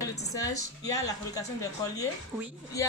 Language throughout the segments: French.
Le tissage, il y a la fabrication des colliers, Oui. il y a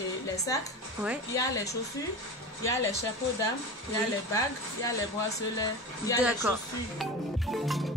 euh, les sacs, Ouais. il y a les chaussures, il y a les chapeaux d'âme, il y a les bagues, il y a les bracelets, il y a les chaussures.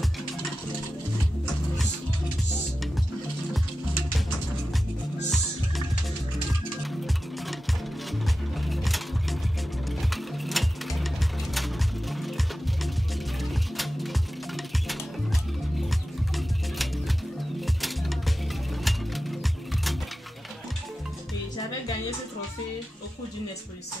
J'avais gagné ce trophée au cours d'une exposition.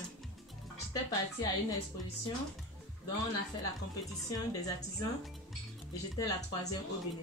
J'étais partie à une exposition dont on a fait la compétition des artisans et j'étais la troisième au Bénin.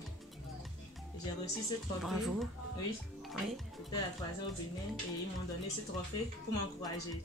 J'ai reçu ce trophée. Bravo. Oui, Oui. j'étais la troisième au Bénin et ils m'ont donné ce trophée pour m'encourager.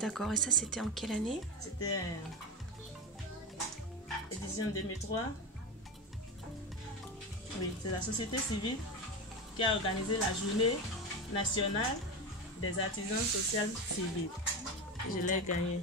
D'accord. Et ça, c'était en quelle année? C'était euh, édition 2003. Oui, c'est la société civile qui a organisé la journée nationale des artisans sociaux civils. Je l'ai gagné.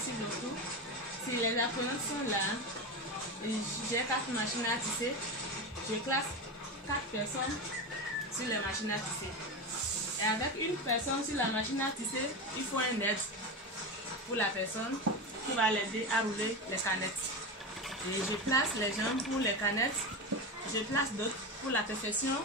Si les apprenants sont là, j'ai quatre machines à tisser. Je classe quatre personnes sur les machines à tisser. Et avec une personne sur la machine à tisser, il faut un aide pour la personne qui va l'aider à rouler les canettes. Et je place les gens pour les canettes. Je place d'autres pour la perfection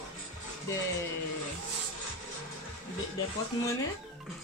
des, des, des porte-monnaies.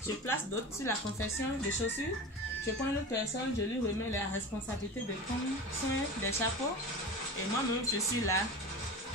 Je place d'autres sur la confection des chaussures. Je prends une autre personne, je lui remets la responsabilité de prendre soin des chapeaux. Et moi-même, je suis là.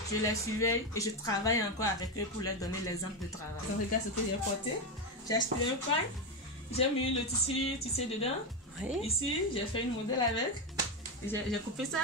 Je les surveille et je travaille encore avec eux pour leur donner l'exemple de travail. Donc, regarde ce que j'ai porté. J'ai acheté un pain. J'ai mis le tissu tissé dedans. Oui. Ici, j'ai fait une modèle avec. J'ai coupé ça.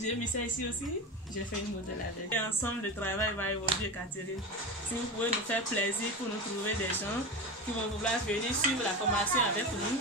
J'ai mis ça ici aussi. J'ai fait une modèle avec. Et ensemble, le travail va évoluer, Catherine. Si vous pouvez nous faire plaisir pour nous trouver des gens qui vont vouloir venir suivre la formation avec nous,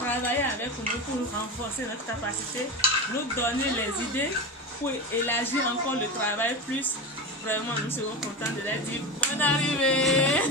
travailler avec nous pour renforcer notre capacité, nous donner les idées pour élargir encore le travail plus. Vraiment, nous serons contents de leur dire bonne arrivée.